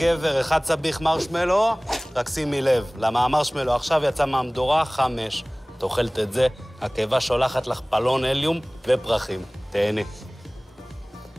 גבר, אחד סביח מרשמלו, רק שימי לב, למה המרשמלו עכשיו יצא מהמדורה חמש. את אוכלת את זה, הקיבה שולחת לך פלון הליום ופרחים. תהני.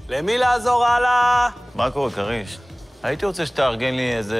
למי לעזור הלאה? מה קורה, כריש? הייתי רוצה שתארגן לי איזה...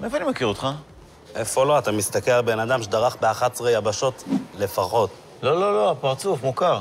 מאיפה אני מכיר אותך? איפה לא? אתה מסתכל על בן אדם שדרך ב-11 יבשות לפחות. לא, לא, לא, הפרצוף, מוכר.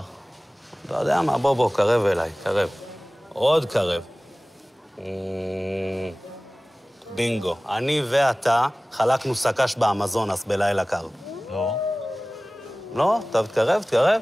לא יודע מה, בוא, בוא, קרב אליי, קרב. עוד קרב. אמ, בינגו. אני ואתה חלקנו סק"ש באמזונס בלילה קר. לא. לא? טוב, תקרב, תקרב.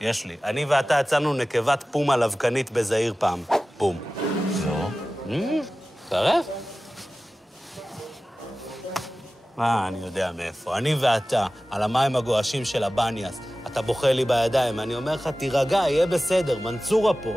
יש לי. אני ואתה יצאנו נקבת פומה לבקנית בזעיר פעם. פום. לא. אמ, תקרב. מה, אני יודע מאיפה. אני ואתה, על המים הגועשים של הבניאס. אתה בוכה לי בידיים, אני אומר לך, תירגע, יהיה בסדר, מנצורה פה.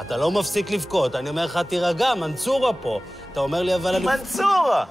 אתה לא מפסיק לבכות, אני אומר לך, תירגע, מנצורה פה. אתה אומר לי, אבל אני... מנסורה!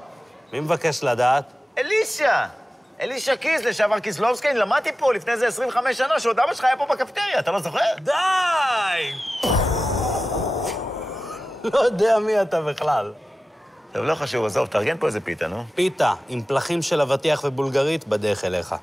מי מבקש לדעת? אלישע! אלישע קיס, לשעבר קיסלובסקי, אני למדתי פה לפני איזה 25 שנה, שעוד אבא שלך היה פה בקפטריה, אתה לא זוכר? די! לא יודע מי אתה בכלל. טוב, לא חשוב, עזוב, תארגן פה איזה פיתה, נו. פיתה עם פלחים של אבטיח ובולגרית בדרך אליך.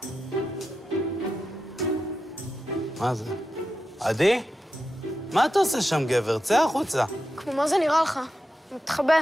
מה זה? עדי? מה אתה עושה שם, גבר? צא החוצה. כמו מה זה נראה לך? מתחבא.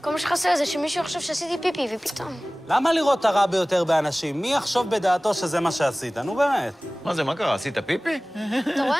כל מה שחסר זה שמישהו יחשוב שעשיתי פיפי, ופתאום... למה לראות את הרע ביותר באנשים? מי יחשוב בדעתו שזה מה שעשית? נו, באמת. מה זה, מה קרה? עשית פיפי? אתה רואה?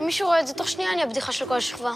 אם מישהו רואה את זה, תוך שנייה אני הבדיחה של כל השכבה.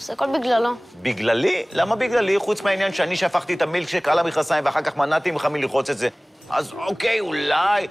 זה הכל בגללו. בגללי? למה בגללי? חוץ מהעניין שאני שפכתי את המילקשק על המכנסיים ואחר כך מנעתי ממך מלחוץ את זה. אז אוקיי, אולי...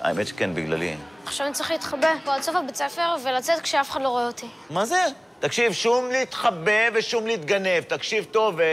האמת שכן, בגללי. עכשיו אני צריך להתחבא פה עד סוף הבית ספר ולצאת כשאף אחד לא רואה אותי. מה זה? תקשיב, שום להתחבא ושום להתגנב. תקשיב טוב, אה,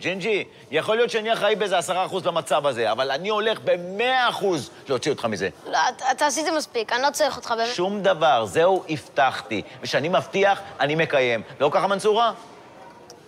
ג'ינג'י, יכול להיות שאני אחראי באיזה עשרה אחוז למצב הזה, אבל אני הולך במאה אחוז להוציא אותך מזה. לא, אתה, אתה עשית מספיק, אני לא צריך אותך באמת. שום דבר, זהו, הבטחתי. וכשאני מבטיח, אני מקיים. לא ככה, מנסורה?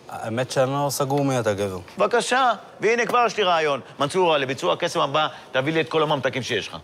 האמת שאני לא סגור מי אתה, גבר. בבקשה. והנה, כבר יש לי רעיון. מנסורה, לביצוע הקסם הבא, תביא לי את כל הממתקים שיש לך.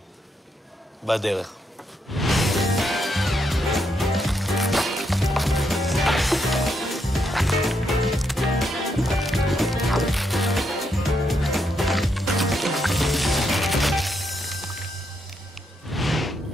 בדרך.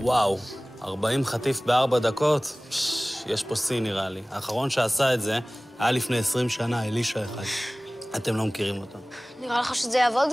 וואו, 40 חטיף בארבע דקות? פש, יש פה שיא נראה לי. האחרון שעשה את זה היה לפני 20 שנה, אלישע אחד. אתם לא מכירים אותו. נראה לך שזה יעבוד?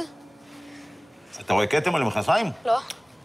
אתה רואה כתם על המכנסיים? לא.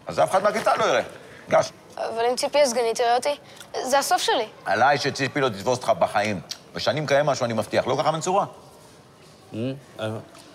אז אף אחד מהכיתה לא יראה. גש. אבל אם ציפי הסגנית תראה אותי, זה הסוף שלי. עליי שציפי לא תתפוס אותך בחיים. ושאני מקיים משהו, אני מבטיח. לא ככה מנסורה? אה,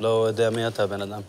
לא יודע מי אתה, בן אדם.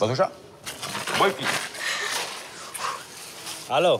בבקשה. בואי. הלו,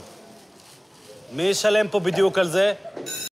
מי ישלם פה בדיוק על זה?